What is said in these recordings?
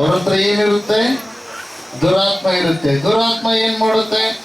ಅವ್ರ ಹತ್ರ ಏನಿರುತ್ತೆ? ದುರಾತ್ಮ ಇರುತ್ತೆ. ದುರಾತ್ಮ ಏನ್ ಮಾಡುತ್ತೆ?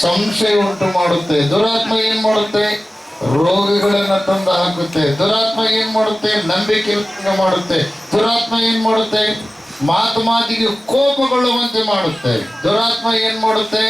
ಸಂಶಯ ಉಂಟು ಮಾಡುತ್ತೆ. ದುರಾತ್ಮ ಏನ್ ಮಾಡುತ್ತೆ? ರೋಗಗಳನ್ನ ತಂದು ಹಾಕುತ್ತೆ. ದುರಾತ್ಮ ಏನ್ ಮಾಡುತ್ತೆ? ನಂಬಿಕೆ ಮಾಡುತ್ತೆ. ದುರಾತ್ಮ ಏನ್ ಮಾಡುತ್ತೆ? ಮಾತು ಮಾತಿಗೆ ಕೋಪಗೊಳ್ಳುವಂತೆ ಮಾಡುತ್ತೆ. ದುರಾತ್ಮ ಏನ್ ಮಾಡುತ್ತೆ?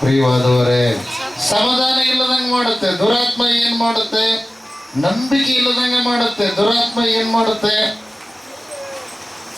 ಪ್ರಿಯವಾದವರೇ, ಸಮಾಧಾನ ಇಲ್ಲದಂಗೆ ಮಾಡುತ್ತೆ. ದುರಾತ್ಮ ಏನ್ ಮಾಡುತ್ತೆ? ನಂಬಿಕೆ ಇಲ್ಲದಂಗೆ ಮಾಡುತ್ತೆ. ದುರಾತ್ಮ ಏನ್ ಮಾಡುತ್ತೆ?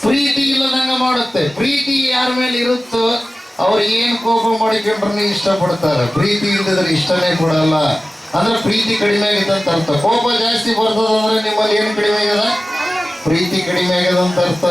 ಪ್ರೀತಿ ಇಲ್ಲದಂಗ ಮಾಡುತ್ತೆ. ಪ್ರೀತಿ ಯಾರ ಮೇಲೆ ಇರುತ್ತೋ ಅವ್ರು ಏನ್ ಕೋಪ ಇಷ್ಟ ಪಡ್ತಾರೆ ಪ್ರೀತಿ ಇಲ್ಲದ್ರೆ ಇಷ್ಟನೇ ಕೊಡಲ್ಲ. ಅಂದ್ರೆ ಪ್ರೀತಿ ಕಡಿಮೆ ಆಗಿದೆ ಅಂತ ಅರ್ಥ. ಕೋಪ ಜಾಸ್ತಿ ಬರ್ತದಂದ್ರೆ ನಿಮ್ಮಲ್ಲಿ ಏನ್ ಕಡಿಮೆ ಆಗ್ಯದ ಪ್ರೀತಿ ಕಡಿಮೆ ಆಗ್ಯದ ಅಂತ ಅರ್ಥ.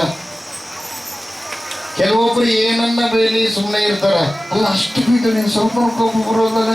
ಕೆಲವೊಬ್ರು ಏನನ್ನ ಬೇಲಿ ಸುಮ್ಮನೆ ಇರ್ತಾರ. ಅಲ್ಲ, ಅಷ್ಟು ಬಿಟ್ಟು ನೀನು ಸ್ವಲ್ಪ ಕೋಪ ಬರೋದಲ್ಲ?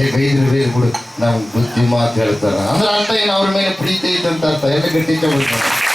ಏ ಬೈದ್ರಿ ಬೇರೆ ಬಿಡು. ನಮ್ಗೆ ಬುದ್ಧಿ ಮಾತು ಹೇಳ್ತಾರ. ಅಂದ್ರೆ ಅಂತ ಏನು? ಅವ್ರ ಮೇಲೆ ಪ್ರೀತಿ ಐತೆ ಅಂತ ಅರ್ಥ. ಎಲ್ಲ ಗಟ್ಟಿ ತಗೊಳ್ತಾರೆ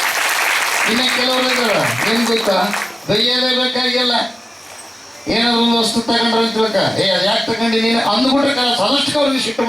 ಇನ್ನ ಕೆಲವರು ಏನ್ ಗೊತ್ತಾ? ಬೈಯಲೇ ಬೇಕಾಗಿಲ್ಲ. ಏನಾದ್ರು ಒಂದು ವಸ್ತು ತಗೊಂಡ್ರೆ ಅಂತ ಬೇಕಾ ಏ ಅದು ಯಾಕೆ ತಗೊಂಡಿ ನೀನು? ಅಂದ್ಬಿಟ್ರೆ ಕಾಲ ಅದಷ್ಟು ಅವ್ರಿಗೆ ಸಿಟ್ಟು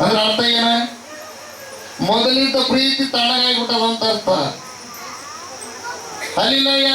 ಅಂದ್ರೆ ಅರ್ಥ ಏನ? ಮೊದಲಿಂದ ಪ್ರೀತಿ ತಣ್ಣಗಾಗ್ಬಿಟ್ಟದ ಅಂತ ಅರ್ಥ. ಅಲ್ಲಿಲ್ಲಯ್ಯ.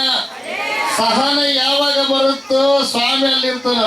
ಸಹನ ಯಾವಾಗ ಬರುತ್ತೋ ಸ್ವಾಮಿ ಅಲ್ಲಿರ್ತಾನ.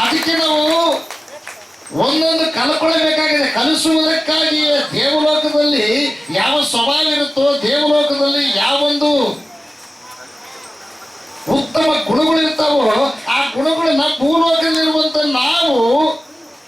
ಅದಕ್ಕೆ ನಾವು ಒಂದೊಂದು ಕಲ್ಕೊಳ್ಬೇಕಾಗಿದೆ ಕಲಿಸುವುದಕ್ಕಾಗಿ ದೇವಲೋಕದಲ್ಲಿ ಯಾವ ಸ್ವಭಾವ ಇರುತ್ತೋ, ದೇವಲೋಕದಲ್ಲಿ ಯಾವೊಂದು ಉತ್ತಮ ಗುಣಗಳು ಇರ್ತಾವೋ, ಆ ಗುಣಗಳನ್ನ ಭೂಲೋಕದಲ್ಲಿರುವಂತ ನಾವು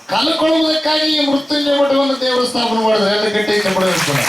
ಕಲ್ಕೊಳ್ಳುವುದಕ್ಕಾಗಿ ಈ ಮೃತ್ಯುಂಜಯ ಮಠವನ್ನು ದೇವರ ಸ್ಥಾಪನೆ ಮಾಡಿದ್ರೆ ಎಲ್ಲ ಗಟ್ಟಿ ಕಂಪಡಿಸ್ತಾರೆ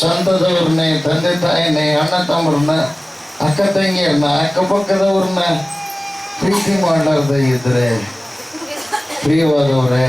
ಸಂತದವ್ರನ್ನೇ, ತಂದೆ ತಾಯಿನೇ ಅಣ್ಣ ತಮ್ಮರನ್ನ ಅಕ್ಕ ತಂಗಿಯರನ್ನ ಅಕ್ಕಪಕ್ಕದವ್ರನ್ನ ಪ್ರೀತಿ ಮಾಡಲಾರ್ದ ಇದ್ರೆ, ಪ್ರಿಯವಾದವರೇ,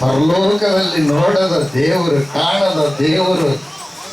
ಪರಲೋಕದಲ್ಲಿ ನೋಡದ ದೇವರು, ಕಾಣದ ದೇವರು,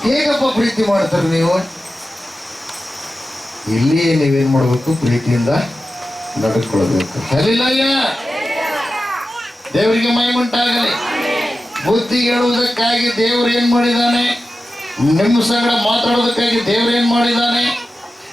ಹೇಗಪ್ಪ ಪ್ರೀತಿ ಮಾಡ್ತಾರೆ ನೀವು? ಇಲ್ಲಿಯೇ ನೀವೇನ್ ಮಾಡ್ಬೇಕು? ಪ್ರೀತಿಯಿಂದ ನಡ್ಕೊಳ್ಬೇಕು. ಸರಿಲ್ಲಯ್ಯ ದೇವರಿಗೆ ಮೈಮುಂಟಾಗಲಿ ಬುದ್ಧಿ ಹೇಳುವುದಕ್ಕಾಗಿ ದೇವರು ಏನ್ ಮಾಡಿದಾನೆ ನಿಮ್ಮ ಸಂಗಡ ಮಾತಾಡೋದಕ್ಕಾಗಿ ದೇವರು ಏನ್ ಮಾಡಿದಾನೆ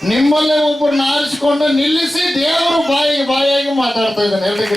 ನಿಮ್ಮಲ್ಲೇ ಒಬ್ಬರನ್ನ ಆರಿಸಿಕೊಂಡು ನಿಲ್ಲಿಸಿ ದೇವರು ಬಾಯಿಗೆ ಬಾಯಾಗಿ ಮಾತಾಡ್ತಾ ಇದ್ದಾನೆ. ಎಲ್ರಿಗೂ.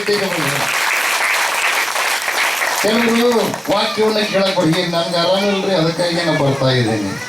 ಕೆಲವರು ವಾಕ್ಯವನ್ನ ಕೇಳಕ್ ಬರ್ಗಿ ನನ್ಗೆ ಆರಾಮಿಲ್ರಿ ಅದಕ್ಕಾಗಿ ನಾನು ಬರ್ತಾ ಇದ್ದೀನಿ.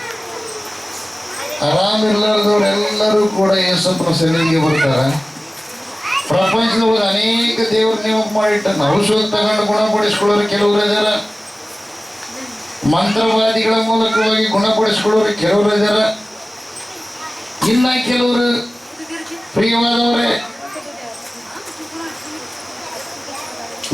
ಆರಾಮಿಲ್ಲದವ್ರು ಎಲ್ಲರೂ ಕೂಡ ಯೇಸಪ್ಪನ ಸೆಲೆಗೆ ಬರ್ತಾರ. ಪ್ರಪಂಚದೊಳಗೆ ಅನೇಕ ದೇವ್ರ ನೇಮಕ ಮಾಡಿಟ್ಟ ಔಷಧ ತಗೊಂಡು ಗುಣಪಡಿಸ್ಕೊಳ್ಳೋರು ಕೆಲವರು ಇದಾರ. ಮಂತ್ರವಾದಿಗಳ ಮೂಲಕವಾಗಿ ಗುಣಪಡಿಸ್ಕೊಳ್ಳೋರು ಕೆಲವರು ಇದಾರ. ಇನ್ನ ಕೆಲವರು ಪ್ರಿಯವಾದವರೇ,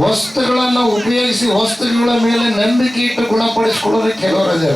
ವಸ್ತುಗಳನ್ನು ಉಪಯೋಗಿಸಿ ವಸ್ತುಗಳ ಮೇಲೆ ನಂಬಿಕೆ ಇಟ್ಟು ಗುಣಪಡಿಸಿಕೊಳ್ಳೋದು ಕೆಲವರು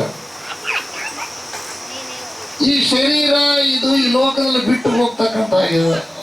ಈ ಶರೀರ ಇದು ಈ ಲೋಕದಲ್ಲಿ ಬಿಟ್ಟು ಹೋಗ್ತಕ್ಕಂತ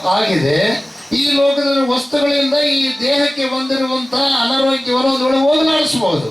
ಆಗಿದೆ- ಈ ಲೋಕದಲ್ಲಿ ವಸ್ತುಗಳಿಂದ ಈ ದೇಹಕ್ಕೆ ಬಂದಿರುವಂತ ಅನಾರೋಗ್ಯ ಬರೋದ್ರೊಳಗೆ ಹೋಗಲಾಡಿಸಬಹುದು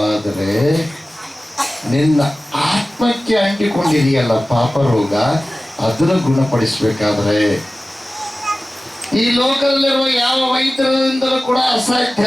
ಆದರೆ ನಿನ್ನ ಆತ್ಮಕ್ಕೆ ಅಂಟಿಕೊಂಡಿದೆಯಲ್ಲ ಪಾಪ ರೋಗ ಅದನ್ನು ಗುಣಪಡಿಸಬೇಕಾದ್ರೆ ಈ ಲೋಕದಲ್ಲಿರುವ ಯಾವ ವೈದ್ಯರಿಂದಲೂ ಕೂಡ ಅಸಾಧ್ಯ.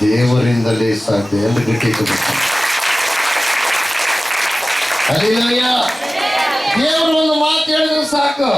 ದೇವರಿಂದಲೇ ಸಾಧ್ಯ ಎಲ್ಲ ಅಲ್ಲಿಯ ದೇವರು ಒಂದು ಮಾತು ಹೇಳಿದ್ರೆ ಸಾಕು.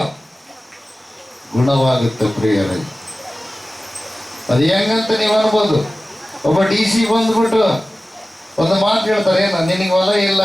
ಗುಣವಾಗುತ್ತೆ ಪ್ರಿಯರೇ. ಅದು ಹೆಂಗಂತ ನೀವು ಅನ್ಬೋದು. ಒಬ್ಬ ಡಿ ಸಿ ಬಂದ್ಬಿಟ್ಟು ಒಂದು ಮಾತು ಹೇಳ್ತಾರೆ, ಏನ, ನಿನಗೆ ಹೊಲ ಇಲ್ಲ.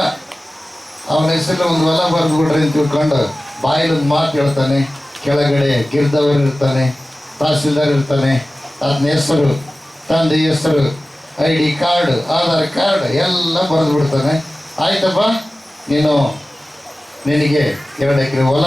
ಅವನ ಹೆಸರು ಒಂದು ಹೊಲ ಬರೆದು ಬಿಡ್ರಿ ಅಂತ ತಿಳ್ಕೊಂಡು ಬಾಯಲ್ಲಿ ಮಾತು ಹೇಳ್ತಾನೆ. ಕೆಳಗಡೆ ಗಿರ್ದವರು ಇರ್ತಾನೆ, ತಹಸೀಲ್ದಾರ್ ಇರ್ತಾನೆ ಅದನ್ನ ಹೆಸರು, ತಂದೆ ಹೆಸರು, I D card, Aadhaar card ಎಲ್ಲ ಬರೆದು ಬಿಡ್ತಾನೆ ಆಯ್ತಪ್ಪ, ನೀನು, ನಿನಗೆ ಎರಡು ಎಕರೆ ಹೊಲ.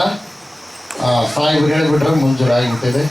ಸಾಹೇಬ್ರು ಹೇಳಿಬಿಟ್ರೆ, ಮುಂಜೂರು ಆಗಿಬಿಟ್ಟಿದೆ.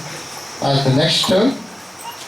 ಆಯಿತು ನೆಕ್ಸ್ಟ್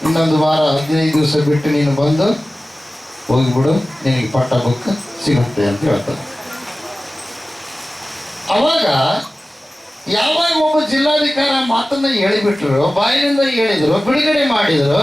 ಇನ್ನೊಂದು ವಾರ ಹದಿನೈದು ದಿವಸ ಬಿಟ್ಟು ನೀನು ಬಂದು ಹೋಗಿಬಿಡು, ನಿನಗೆ ಪಟ್ಟ ಬುಕ್ ಸಿಗುತ್ತೆ ಅಂತ ಹೇಳ್ತಾರೆ. ಅವಾಗ ಯಾವಾಗ ಒಬ್ಬ ಜಿಲ್ಲಾಧಿಕಾರ ಮಾತನ್ನ ಹೇಳಿಬಿಟ್ರು, ಬಾಯಿನಿಂದ ಹೇಳಿದ್ರು, ಬಿಡುಗಡೆ ಮಾಡಿದ್ರು,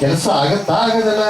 ಕೆಲಸ ಆಗತ್ತಾ ಆಗದಲ್ಲ?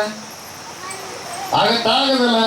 ಆಗತ್ತಾ ಆಗದಲ್ಲ?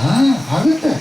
ಹಾ, ಆಗುತ್ತೆ.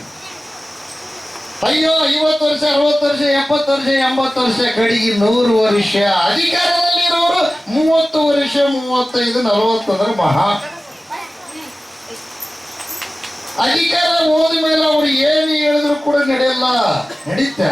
ಅಯ್ಯೋ, ಐವತ್ತು ವರ್ಷ, ಅರವತ್ತು ವರ್ಷ, ಎಪ್ಪತ್ತು ವರ್ಷ, ಎಂಬತ್ತು ವರ್ಷ ಕಡೆಗೆ ನೂರು ವರ್ಷ, ಅಧಿಕಾರದಲ್ಲಿರೋರು ಮೂವತ್ತು ವರ್ಷ, ಮೂವತ್ತೈದು ನಲವತ್ತು ಅಂದ್ರೆ ಮಹಾ ಅಧಿಕಾರ ಹೋದ ಮೇಲೆ ಅವ್ರು ಏನು ಹೇಳಿದ್ರು ಕೂಡ ನಡೆಯಲ್ಲ. ನಡೀತಾ?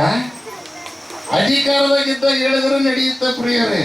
ಅಧಿಕಾರದಾಗಿದ್ದಾಗ ಹೇಳಿದ್ರೆ ನಡೆಯುತ್ತ ಪ್ರಿಯರೇ.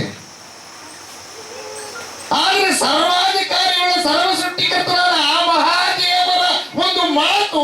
ಆದ್ರೆ ಸರ್ವಾಧಿಕಾರಿಗಳ ಸರ್ವ ಸೃಷ್ಟಿಕರ್ತನಾದ ಆ ಮಹಾದೇವರ ಒಂದು ಮಾತು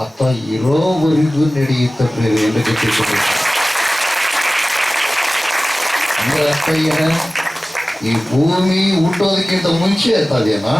ಅತ್ತ ಇರೋವರೆಗೂ ನಡೆಯುತ್ತ ಪ್ರಿಯರೇ ಎಲ್ಲ ಅಂದ್ರೆ ಅರ್ಥ ಏನ ಈ ಭೂಮಿ ಹುಟ್ಟೋದಕ್ಕಿಂತ ಮುಂಚೆ ಅದೇನಾ?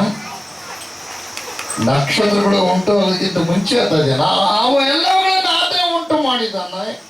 ನಕ್ಷತ್ರಗಳು ಉಂಟೋದಕ್ಕಿಂತ ಮುಂಚೆ ಅದೇನಾ ಅವ ಎಲ್ಲವುಗಳನ್ನು ಆತ ಉಂಟು ಮಾಡಿದ್ದಾನೆ.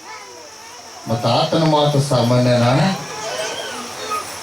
ಮತ್ತ ಆತನ ಮಾತು ಸಾಮಾನ್ಯನ?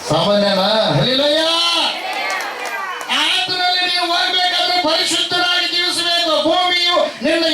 ಸಾಮಾನ್ಯನಾ? ಹಲಿಲಯ್ಯ ಆತನಲ್ಲಿ ನೀವು ಹೋಗ್ಬೇಕಾದ್ರೆ ಪರಿಶುದ್ಧರಾಗಿ ಜೀವಿಸಬೇಕು. ಭೂಮಿಯು ನಿನ್ನ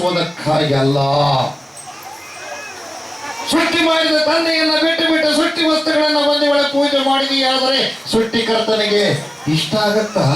ಪೂಜಿಸುವುದಕ್ಕಾಗಿ ಅಲ್ಲ ಸೃಷ್ಟಿ ಮಾಡಿದ ತಂದೆಯನ್ನ ಬಿಟ್ಟು ಬಿಟ್ಟು ಸೃಷ್ಟಿ ವಸ್ತುಗಳನ್ನ ಬಂದಿ ಒಳಗೆ ಪೂಜೆ ಮಾಡಿದೆಯಾದರೆ ಸೃಷ್ಟಿಕರ್ತನಿಗೆ ಇಷ್ಟ ಆಗತ್ತಾ?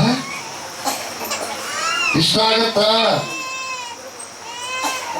ಇಷ್ಟ ಆಗತ್ತಾ?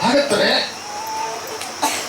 ಆಗತ್ತರೆ.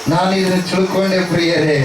ನಾನು ಇದನ್ನ ತಿಳ್ಕೊಂಡೆ ಪ್ರಿಯರೇ,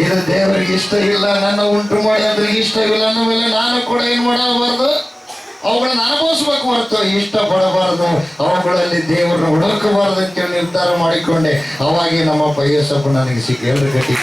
ಇದು ದೇವರಿಗೆ ಇಷ್ಟ ಇಲ್ಲ, ನನ್ನ ಉಂಟು ಮಾಡಿ ಅದ್ರಿಗೆ ಇಷ್ಟವಿಲ್ಲ ಅನ್ನೋ ಮೇಲೆ ನಾನು ಕೂಡ ಏನ್ ಮಾಡಬಾರ್ದು? ಅವುಗಳನ್ನ ಅನುಭವಿಸ್ಬೇಕು ಹೊರತು ಇಷ್ಟಪಡಬಾರದು. ಅವುಗಳಲ್ಲಿ ದೇವರನ್ನ ಹುಡುಕಬಾರದು ಅಂತೇಳಿ ನಿರ್ಧಾರ ಮಾಡಿಕೊಂಡೆ. ಅವಾಗೆ ನಮ್ಮ ಯೇಸಪ್ಪ ನನಗೆ ಸಿಕ್ಕ ಎಲ್ರು ಗಟ್ಟಿ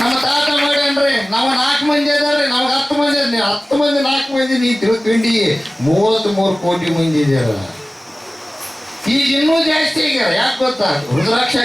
ನಮ್ಮ ತಾತ ಮಾಡ್ಯಾನ್ರಿ ನಾವು ನಾಲ್ಕು ಮಂದಿ ಅದಾರ್ರಿ ನಮ್ಗೆ ಹತ್ತು ಮಂದಿ ಅದ ಹತ್ತು ಮಂದಿ, ನಾಲ್ಕು ಮಂದಿ, ನೀ ತಿಳ್ಕೊಂಡಿ ಮೂವತ್ತ್ ಮೂರು ಕೋಟಿ ಮಂದಿ ಇದೆಯಲ್ಲ ಈಗ ಇನ್ನೂ ಜಾಸ್ತಿ ಆಗ್ಯಾರ, ಯಾಕೆ ಗೊತ್ತಾ? ರುದ್ರಾಕ್ಷ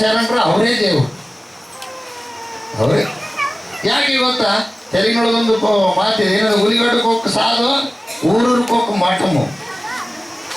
ಶರಣರು ಅವರೇ ದೇವ್ರು. ಅವರೇ? ಯಾಕೆ ಗೊತ್ತಾ? ತೆಲುಗಿನೊಳಗೊಂದು ಮಾತಿದೆ ಏನದು ಹುಲಿಗಡ್ಡಕ್ಕೆ ಹೋಗಕ್ಕೆ ಸಾದು ಊರೂರಿಗೆ ಹೋಗಕ್ಕೆ ಮಠಮು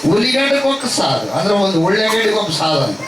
ಹುಲಿಗಡ್ಡಕ್ಕೆ ಹೋಗಕ್ಕೆ ಸಾದು ಅಂದ್ರೆ ಒಂದು ಉಳ್ಳೆಗಡ್ಡಿಗೆ ಹೋಗಕ್ಕೆ ಸಾದು ಅಂತ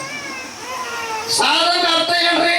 ಸಾದು ಅಂದ್ರೆ ಅರ್ಥ ಏನ್ರಿ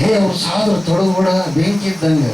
ಏ ಅವ್ರು ಸಾದ್ರು ತೊಡಗುಡ ಬೆಂಕಿ ಇದ್ದಂಗ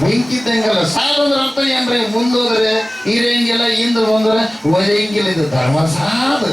ಬೆಂಕಿ ಇದ್ದಂಗಲ್ಲ ಸಾದು ಅಂದ್ರೆ ಅರ್ಥ ಏನ್ರಿ ಮುಂದೋದ್ರೆ ಇರಂಗಿಲ್ಲ ಹಿಂದೆ ಬಂದ್ರೆ ಒಡೆಯಂಗಿಲ್ಲ ಇದು ಧರ್ಮ ಸಾದು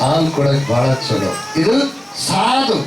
ಹಾಲು ಕೊಡಕ್ ಬಹಳ ಚಲೋ ಇದು ಸಾದು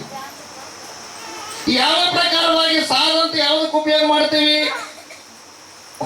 ಯಾವ ಪ್ರಕಾರವಾಗಿ ಅಂತ ಯಾವ್ದಕ್ಕೆ ಉಪಯೋಗ ಮಾಡ್ತೀವಿ?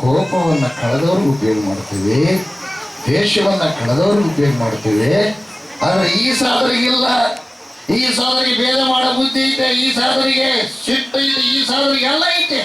ಕೋಪವನ್ನ ಕಳೆದವ್ರಿಗೆ ಉಪಯೋಗ ಮಾಡ್ತೀವಿ ದೇಶವನ್ನ ಕಳೆದವ್ರಿಗೆ ಉಪಯೋಗ ಮಾಡ್ತೀವಿ. ಆದರೆ ಈ ಸಾಧರಿಗಿಲ್ಲ ಈ ಸಾಧರಿಗೆ ಭೇದ ಮಾಡೋ ಬುದ್ಧಿ ಐತೆ, ಈ ಸಾಧರಿಗೆ ಸಿಟ್ಟು ಐತೆ, ಈ ಸಾಧರಿಗೆ ಎಲ್ಲ ಐತೆ.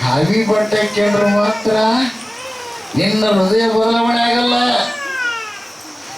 ಕಾವಿ ಬಟ್ಟೆ ಕೇಂದ್ರ ಮಾತ್ರ ನಿನ್ನ ಹೃದಯ ಬದಲಾವಣೆ ಆಗಲ್ಲ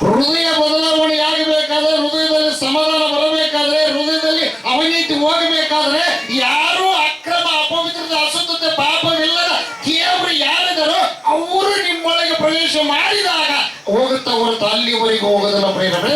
ಹೃದಯ ಬದಲಾವಣೆ ಆಗಬೇಕಾದ್ರೆ ಹೃದಯದಲ್ಲಿ ಸಮಾಧಾನ ಬರಬೇಕಾದ್ರೆ ಹೃದಯದಲ್ಲಿ ಅವಿನೀತಿ ಹೋಗಬೇಕಾದ್ರೆ ಯಾರು ಅಕ್ರಮ ಅಪವಿತ್ರದ ಅಶುದ್ಧತೆ ಪಾಪವಿಲ್ಲದ ದೇವರು ಯಾರಿದರೋ ಅವರು ನಿಮ್ಮೊಳಗೆ ಪ್ರವೇಶ ಮಾಡಿದಾಗ ಹೋಗುತ್ತಾ ಹೊರತು ಅಲ್ಲಿವರೆಗೂ ಹೋಗೋದನ್ನ ಪ್ರಯತ್ನ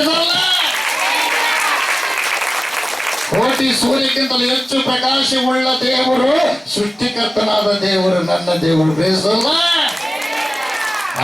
ಕೋಟಿ ಸೂರ್ಯಕ್ಕಿಂತಲೂ ಹೆಚ್ಚು ಪ್ರಕಾಶವುಳ್ಳ ದೇವರು, ಸೃಷ್ಟಿಕರ್ತನಾದ ದೇವರು ನನ್ನ ದೇವರು ಬೇಸಲ್ಲ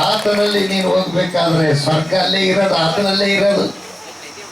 ಆತನಲ್ಲಿ ನೀನು ಹೋಗ್ಬೇಕಾದ್ರೆ ಸ್ವರ್ಗ ಅಲ್ಲೇ ಇರೋದು, ಆತನಲ್ಲೇ ಇರೋದು.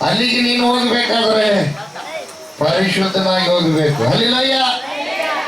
ಅಲ್ಲಿಗೆ ನೀನು ಹೋಗ್ಬೇಕಾದ್ರೆ ಪರಿಶುದ್ಧನಾಗಿ ಹೋಗಬೇಕು. ಅಲ್ಲಿಲ್ಲಯ್ಯ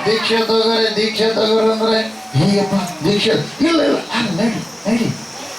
ದೀಕ್ಷೆ ತಗೋರೆ, ದೀಕ್ಷೆ ತಗೋರು ಅಂದ್ರೆ ಹೀಗಪ್ಪ, ದೀಕ್ಷೆ. ಇಲ್ಲ ಇಲ್ಲ ನಡಿ ನಡಿ.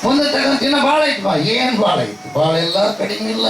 ಮುಂದೆ ತಗೊಂತಿನ ಭಾಳ ಐತಿ ಬಾ. ಏನ್ ಭಾಳ ಐತಿ? ಭಾಳ ಇಲ್ಲ, ಕಡಿಮೆ ಇಲ್ಲ.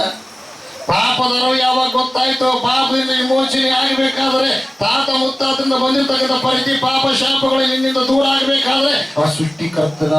ಪಾಪದರು ಯಾವಾಗ ಗೊತ್ತಾಯ್ತು, ಪಾಪದಿಂದ ವಿಮೋಚನೆ ಆಗಬೇಕಾದ್ರೆ ತಾತ ಮುತ್ತಾತದಿಂದ ಬಂದಿರ್ತಕ್ಕಂಥ ಪರಿಧಿ ಪಾಪ ಶಾಪಗಳು ನಿನ್ನಿಂದ ದೂರ ಆಗಬೇಕಾದ್ರೆ ಆ ಸೃಷ್ಟಿಕರ್ತನ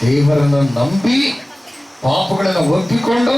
ದೇವರನ್ನು ನಂಬಿ ಪಾಪಗಳನ್ನು ಒಪ್ಪಿಕೊಂಡು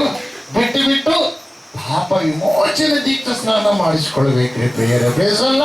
ಬಿಟ್ಟು ಬಿಟ್ಟು ಪಾಪ ವಿಮೋಚನೆ ದೀಪ್ತ ಸ್ನಾನ ಮಾಡಿಸಿಕೊಳ್ಬೇಕ್ರಿ ಬೇರೆ ಬೇಸಲ್ಲ?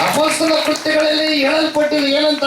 ಅಪೋಸ್ತಲ ಕೃತ್ಯಗಳಲ್ಲಿ ಹೇಳಲ್ಪಟ್ಟಿದೆ ಏನಂತ?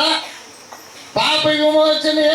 ಪಾಪ ವಿಮೋಚನೆಯ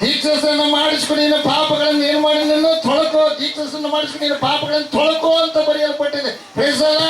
ದೀಕ್ಷಸನ್ನು ಮಾಡಿಸ್ಕೊಂಡು ನಿನ್ನ ಪಾಪಗಳನ್ನು ಏನು ಮಾಡಿದ್ರು ತೊಳಕು ದೀಕ್ಷಸನ್ನು ಮಾಡಿಸ್ಕೊಂಡು ನಿನ್ನ ಪಾಪಗಳನ್ನು ತೊಳಕೋ ಅಂತ ಬರೆಯಲ್ಪಟ್ಟಿದೆ. ಬೇಸಲ್ಲ?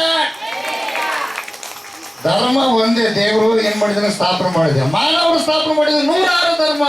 ಧರ್ಮ ಒಂದೇ, ದೇವರು ಏನ್ ಮಾಡಿದಾನೆ ಸ್ಥಾಪನೆ ಮಾಡಿದೆ. ಮಾನವರು ಸ್ಥಾಪನೆ ಮಾಡಿದ ನೂರಾರು ಧರ್ಮ.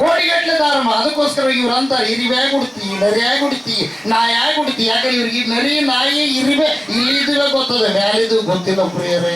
ಕೋಟಿಗಟ್ಟಲೆ ದಾರಮ್ಮ ಅದಕ್ಕೋಸ್ಕರ ಇವ್ರು ಅಂತಾರೆ ಇರಿವೆ ಗುಡ್ತಿ ನರಿ ಆಗಿ ಉಡ್ತಿ ನಾಯಿ ಆಗಿ ಉಡ್ತಿ ಯಾಕಂದ್ರೆ ಇವ್ರಿಗೆ ನರಿ ನಾಯಿ ಇರಿವೆ ಇಲ್ಲಿದ್ದಿವೆ ಗೊತ್ತದೆ, ಮ್ಯಾಲಿದ್ದು ಗೊತ್ತಿಲ್ಲ ಪ್ರಿಯರೇ.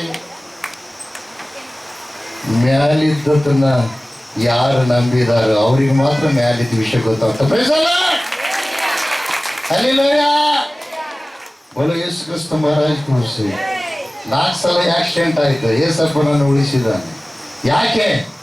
ಮ್ಯಾಲಿದ್ದನ್ನ ಯಾರು ನಂಬಿದಾರೋ ಅವ್ರಿಗೆ ಮಾತ್ರ ಮ್ಯಾಲಿದ್ದ ವಿಷಯ ಗೊತ್ತಾಗ್ತದೆ. ಬೋಲೋ ಯೇಸು ಕ್ರಿಸ್ತ ಮಹಾರಾಜ್ ಕೂರಿಸಿ. ನಾಲ್ಕು ಸಲ ಆಕ್ಸಿಡೆಂಟ್ ಆಯ್ತು. ಏಸಪ್ಪನನ್ನು ಉಳಿಸಿದ ಯಾಕೆ?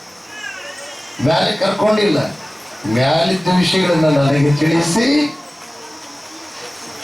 ಮ್ಯಾಲೆ ಕರ್ಕೊಂಡಿಲ್ಲ. ಮ್ಯಾಲಿದ್ದ ವಿಷಯಗಳನ್ನ ನನಗೆ ತಿಳಿಸಿ,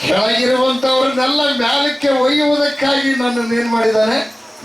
ಕೆಳಗಿರುವಂತವ್ರನ್ನೆಲ್ಲ ಮ್ಯಾಲಕ್ಕೆ ಒಯ್ಯುವುದಕ್ಕಾಗಿ ನನ್ನನ್ನು ಏನ್ ಮಾಡಿದ್ದಾನೆ,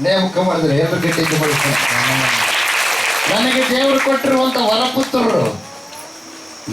ನೇಮಕ ಮಾಡಿದ್ರೆ ಎರಡು ಗಟ್ಟಿಗೆ ನನಗೆ ದೇವರು ಕೊಟ್ಟಿರುವಂತ ವರಪುತ್ರರು,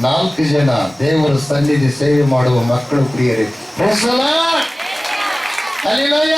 ನಾಲ್ಕು ಜನ ದೇವರ ಸನ್ನಿಧಿ ಸೇವೆ ಮಾಡುವ ಮಕ್ಕಳು ಪ್ರಿಯರೇ. ಅಲ್ಲಿಲೋಯ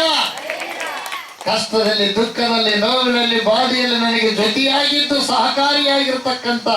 ಕಷ್ಟದಲ್ಲಿ, ದುಃಖದಲ್ಲಿ, ನೋವಿನಲ್ಲಿ, ಬಾಧೆಯಲ್ಲಿ ನನಗೆ ಜೊತೆಯಾಗಿದ್ದು ಸಹಕಾರಿಯಾಗಿರ್ತಕ್ಕಂಥ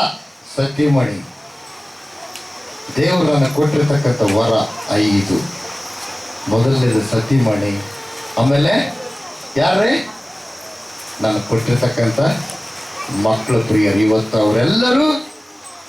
ಸತ್ಯಮಣಿ ದೇವರು ನನಗೆ ಕೊಟ್ಟಿರ್ತಕ್ಕಂಥ ವರ ಐದು. ಮೊದಲನೇದು ಸತಿಮಣಿ ಆಮೇಲೆ ಯಾರೇ ನಾನು ಕೊಟ್ಟಿರ್ತಕ್ಕಂಥ ಮಕ್ಕಳು ಪ್ರಿಯರು. ಇವತ್ತು ಅವರೆಲ್ಲರೂ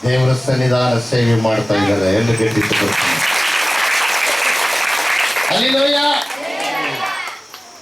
ದೇವರ ಸನ್ನಿಧಾನ ಸೇವೆ ಮಾಡ್ತಾ ಇದ್ದಾರೆ. ಎಂದು ಗಟ್ಟಿ ಅಲ್ಲಿಲೋಯ.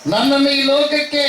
ನನ್ನನ್ನು ಈ ಲೋಕಕ್ಕೆ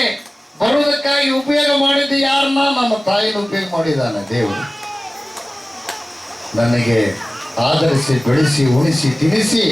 ಬರುವುದಕ್ಕಾಗಿ ಉಪಯೋಗ ಮಾಡಿದ್ದು ಯಾರನ್ನ ನನ್ನ ತಾಯಿನ ಉಪಯೋಗ ಮಾಡಿದ್ದಾನೆ ದೇವರು. ನನಗೆ ಆಧರಿಸಿ, ಬೆಳೆಸಿ, ಉಣಿಸಿ, ತಿನಿಸಿ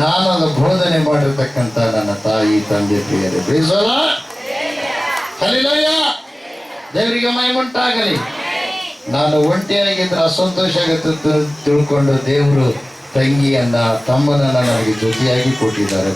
ನಾನನ್ನು ಬೋಧನೆ ಮಾಡಿರ್ತಕ್ಕಂಥ ನನ್ನ ತಾಯಿ, ತಂದೆ, ಪ್ರಿಯರೇ ಬೇಸೋಲ ಕಲಿಲಯ್ಯ ದೇವರಿಗೆ ಮೈಮುಂಟಾಗಲಿ ನಾನು ಒಂಟಿಯಾಗಿದ್ರೆ ಅಸಂತೋಷ ಆಗುತ್ತೆ ತಿಳ್ಕೊಂಡು ದೇವರು ತಂಗಿಯನ್ನ ತಮ್ಮನನ್ನ ನನಗೆ ಜೊತೆಯಾಗಿ ಕೊಟ್ಟಿದ್ದಾರೆ.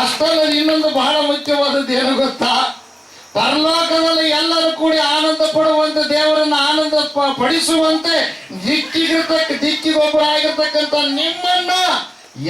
ಅಷ್ಟಲ್ಲ ಇನ್ನೊಂದು ಬಹಳ ಮುಖ್ಯವಾದದ್ದು ಏನು ಗೊತ್ತಾ? ಪರಲೋಕದಲ್ಲಿ ಎಲ್ಲರೂ ಕೂಡಿ ಆನಂದ ಪಡುವಂತೆ, ದೇವರನ್ನ ಆನಂದ ಪಡಿಸುವಂತೆ ದಿಕ್ಕಿಗಿರ್ತಕ್ಕ ದಿಕ್ಕಿಗೊಬ್ಬರ ಆಗಿರ್ತಕ್ಕಂಥ ನಿಮ್ಮನ್ನ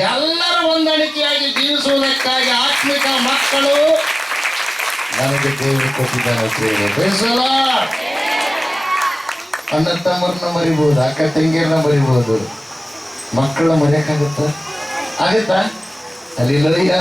ಎಲ್ಲರ ಹೊಂದಾಣಿಕೆಯಾಗಿ ಜೀವಿಸುವುದಕ್ಕಾಗಿ ಆತ್ಮಿಕ ಮಕ್ಕಳು ನನಗೆ ದೇವರು ಕೊಟ್ಟಿದ್ದಾನೆ ಅಣ್ಣ ತಮ್ಮರನ್ನ ಮರಿಬಹುದು ಅಕ್ಕ ತಂಗಿಯರನ್ನ ಮರಿಬಹುದು ಮಕ್ಕಳನ್ನ ಮರೆಯಕ್ಕಾಗತ್ತ? ಆಗತ್ತಾ? ಅಲ್ಲಿಲ್ಲಯ್ಯ.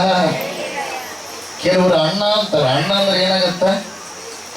ಕೆಲವರು ಅಣ್ಣ ಅಂತಾರೆ. ಅಣ್ಣ ಅಂದ್ರೆ ಏನಾಗತ್ತ?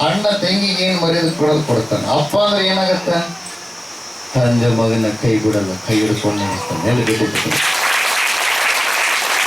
ಅಣ್ಣ ತಂಗಿಗೆ ಏನು ಮರ್ಯಾದೆ ಕೊಡೋದು ಕೊಡ್ತಾನೆ. ಅಪ್ಪ ಅಂದ್ರೆ ಏನಾಗತ್ತ? ತಂದೆ ಮಗನ ಕೈ ಬಿಡಲ್ಲ, ಕೈ ಹಿಡ್ಕೊಂಡು ನಿಲ್ಲಿಸ್ತಾನೆ ಎಲ್ಲಿ ಬಿಟ್ಟು.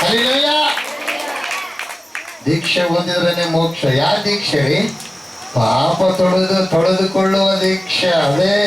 ಅಲ್ಲಿಲ್ಲಯ್ಯ. ದೀಕ್ಷೆ ಹೊಂದಿದ್ರೇನೆ ಮೋಕ್ಷ. ಯಾವ ದೀಕ್ಷೆ ರೀ ಪಾಪ ತೊಳೆದು ತೊಳೆದುಕೊಳ್ಳುವ ದೀಕ್ಷೆ ಅದೇ.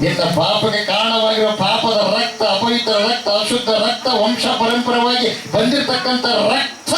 ನಿನ್ನ ಪಾಪಕ್ಕೆ ಕಾರಣವಾಗಿರುವ ಪಾಪದ ರಕ್ತ, ಅಪವಿತ್ರ ರಕ್ತ, ಅಶುದ್ಧ ರಕ್ತ, ವಂಶ ಪರಂಪರವಾಗಿ ಬಂದಿರತಕ್ಕಂಥ ರಕ್ತ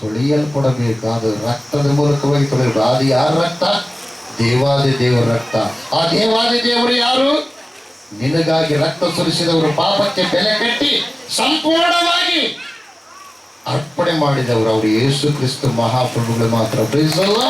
ತೊಳೆಯಲ್ಪಡಬೇಕು ಅದು ರಕ್ತದ ಮೂಲಕವಾಗಿ ತೊಳೆಯಬೇಕು ಅದು ಯಾರ ರಕ್ತ? ದೇವಾದಿ ದೇವರ ರಕ್ತ. ಆ ದೇವಾದಿ ದೇವರು ಯಾರು? ನಿನಗಾಗಿ ರಕ್ತ ಸುರಿಸಿದವರು ಪಾಪಕ್ಕೆ ಬೆಲೆ ಕಟ್ಟಿ ಸಂಪೂರ್ಣವಾಗಿ ಅರ್ಪಣೆ ಮಾಡಿದವರು ಅವರು ಯೇಸು ಕ್ರಿಸ್ತ ಮಹಾಪ್ರಭುಗಳು ಮಾತ್ರ. ಉಂಟಾಗಲಿ.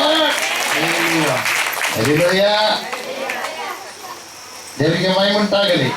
ದೇವರಿಗೆ ಮೈಮುಂಟಾಗಲಿ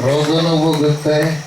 ರೋಗನೂ ಹೋಗುತ್ತೆ.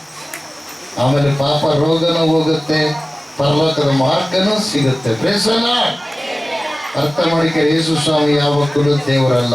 ಆಮೇಲೆ ಪಾಪ ರೋಗನೂ ಹೋಗುತ್ತೆ. ಪರಲೋಕದ ಮಾರ್ಗನೂ ಸಿಗುತ್ತೆ. ಪ್ರೇಸನ. ಅರ್ಥ ಮಾಡಿಕೆ ಯೇಸು ಸ್ವಾಮಿ ಯಾವ ಕುಲ ದೇವರಲ್ಲ?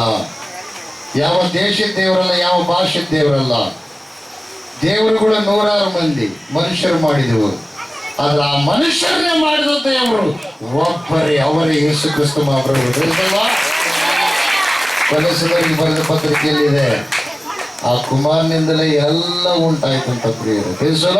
ಯಾವ ದೇಶ ದೇವರಲ್ಲ, ಯಾವ ಭಾಷೆ ದೇವರಲ್ಲ? ದೇವರುಗಳು ನೂರಾರು ಮಂದಿ, ಮನುಷ್ಯರು ಮಾಡಿದವು ಆದ್ರೆ ಆ ಮನುಷ್ಯರನ್ನೇ ಮಾಡಿದ ದೇವರು. ಒಬ್ಬರೇ, ಅವರೇ ಯೇಸು ಕ್ರಿಸ್ತ ಮಹಾಪ್ರಭು ಬರೆದ ಬರೆದ ಪತ್ರಿಕೆಯಲ್ಲಿದೆ. ಆ ಕುಮಾರನಿಂದಲೇ ಎಲ್ಲ ಉಂಟಾಯ್ತಂತ ಪ್ರಿಯರು. ತಿಳಿಸೋಣ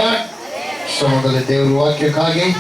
ಶ್ರಮದಲ್ಲಿ ದೇವರ ವಾಕ್ಯಕ್ಕಾಗಿ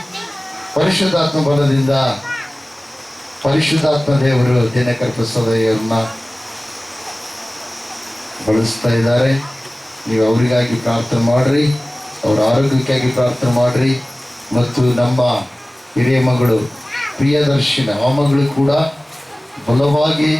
ಪರಿಶುದ್ಧಾತ್ಮ ಬಲದಿಂದ ಪರಿಶುದ್ಧಾತ್ಮ ದೇವರು ದಿನಕರ ಪ್ರಸಾದಯ್ಯರನ್ನ ಬಳಸ್ತಾ ಇದ್ದಾರೆ. ನೀವು ಅವರಿಗಾಗಿ ಪ್ರಾರ್ಥನೆ ಮಾಡ್ರಿ. ಅವರ ಆರೋಗ್ಯಕ್ಕಾಗಿ ಪ್ರಾರ್ಥನೆ ಮಾಡ್ರಿ. ಮತ್ತು ನಮ್ಮ ಹಿರಿಯ ಮಗಳು ಪ್ರಿಯದರ್ಶಿನ, ಆ ಮಗಳು ಕೂಡ ಬಲವಾಗಿ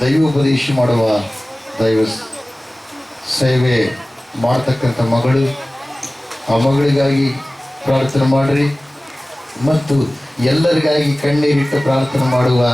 ದೈವೋಪದೇಶ ಮಾಡುವ ದೈವ ಸೇವೆ ಮಾಡ್ತಕ್ಕಂಥ ಮಗಳು. ಆ ಮಗಳಿಗಾಗಿ ಪ್ರಾರ್ಥನೆ ಮಾಡಿರಿ. ಮತ್ತು ಎಲ್ಲರಿಗಾಗಿ ಕಣ್ಣೀರಿಟ್ಟು ಪ್ರಾರ್ಥನೆ ಮಾಡುವ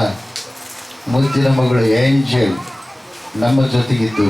ಮುದ್ದಿನ ಮಗಳು ಏಂಜಲ್ ನಮ್ಮ ಜೊತೆಗಿದ್ದು,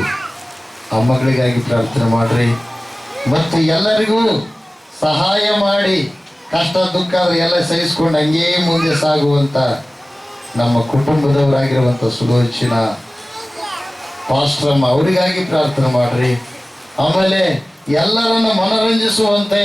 ಆ ಮಗಳಿಗಾಗಿ ಪ್ರಾರ್ಥನೆ ಮಾಡಿರಿ. ಮತ್ತು ಎಲ್ಲರಿಗೂ ಸಹಾಯ ಮಾಡಿ ಕಷ್ಟ ದುಃಖ ಆದ್ರೆ ಎಲ್ಲ ಸಹಿಸ್ಕೊಂಡು ಹಂಗೇ ಮುಂದೆ ಸಾಗುವಂತ ನಮ್ಮ ಕುಟುಂಬದವರಾಗಿರುವಂಥ ಸುಲೋಚನ ಪಾಸ್ಟ್ರಮ್ಮ ಅವರಿಗಾಗಿ ಪ್ರಾರ್ಥನೆ ಮಾಡ್ರಿ. ಆಮೇಲೆ ಎಲ್ಲರನ್ನ ಮನರಂಜಿಸುವಂತೆ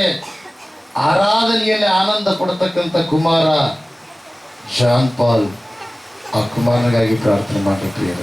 ಆರಾಧನೆಯಲ್ಲಿ ಆನಂದ ಕೊಡತಕ್ಕಂತ ಕುಮಾರ ಜಾನ್ ಪಾಲ್ ಆ ಕುಮಾರನಿಗಾಗಿ ಪ್ರಾರ್ಥನೆ ಮಾಡ್ರಿ ಪ್ರಿಯರ.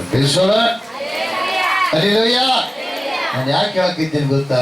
ಅಲ್ಲಿ ನಾನು ಯಾಕೆ ಹಾಕಿದ್ದೀನಿ ಗೊತ್ತಾ?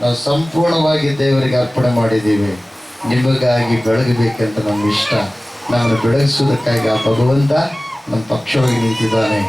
ನಾವು ಸಂಪೂರ್ಣವಾಗಿ ದೇವರಿಗೆ ಅರ್ಪಣೆ ಮಾಡಿದ್ದೀವಿ. ನಿಮಗಾಗಿ ಬೆಳಗಬೇಕಂತ ನಮ್ಮ ಇಷ್ಟ. ನಮ್ಮನ್ನು ಬೆಳಗಿಸುವುದಕ್ಕಾಗಿ ಆ ಭಗವಂತ ನಮ್ಮ ಪಕ್ಷವಾಗಿ ನಿಂತಿದ್ದಾನೆ.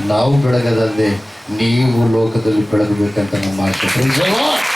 ನಾವು ಬೆಳಗದಲ್ಲದೆ ನೀವು ಲೋಕದಲ್ಲಿ ಬೆಳಗಬೇಕಂತ ನಮ್ಮ ಆಶೆ.